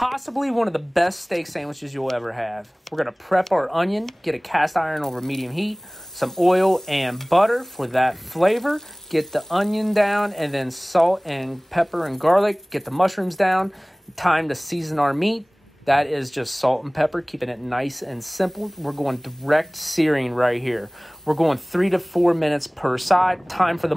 possibly one of the best steak sandwiches you'll ever have. We're going to prep our onion, get a cast iron over medium heat, some oil and butter for that flavor. Get the onion down and then salt and pepper and garlic. Get the mushrooms down. Time to season our meat. That is just salt and pepper, keeping it nice and simple. We're going direct searing right here. We're going three to four minutes per side. Time for the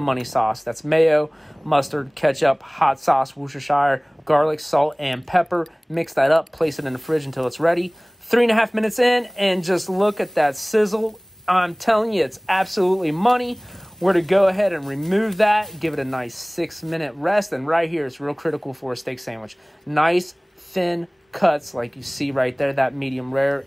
money sauce. That's mayo, mustard, ketchup, hot sauce, Worcestershire, garlic, salt, and pepper. Mix that up, place it in the fridge until it's ready. Three and a half minutes in, and just look at that sizzle. I'm telling you, it's absolutely money. We're to go ahead and remove that, give it a nice six minute rest, and right here it's real critical for a steak sandwich. Nice, thin cuts like you see right there. That medium rare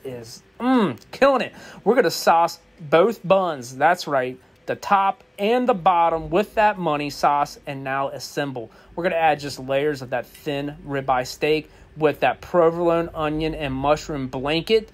is mmm, killing it. We're gonna sauce both buns. That's right, the top and the bottom with that money sauce, and now assemble. We're gonna add just layers of that thin ribeye steak with that provolone, onion, and mushroom blanket,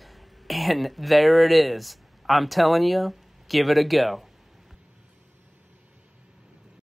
and there it is. I'm telling you, give it a go.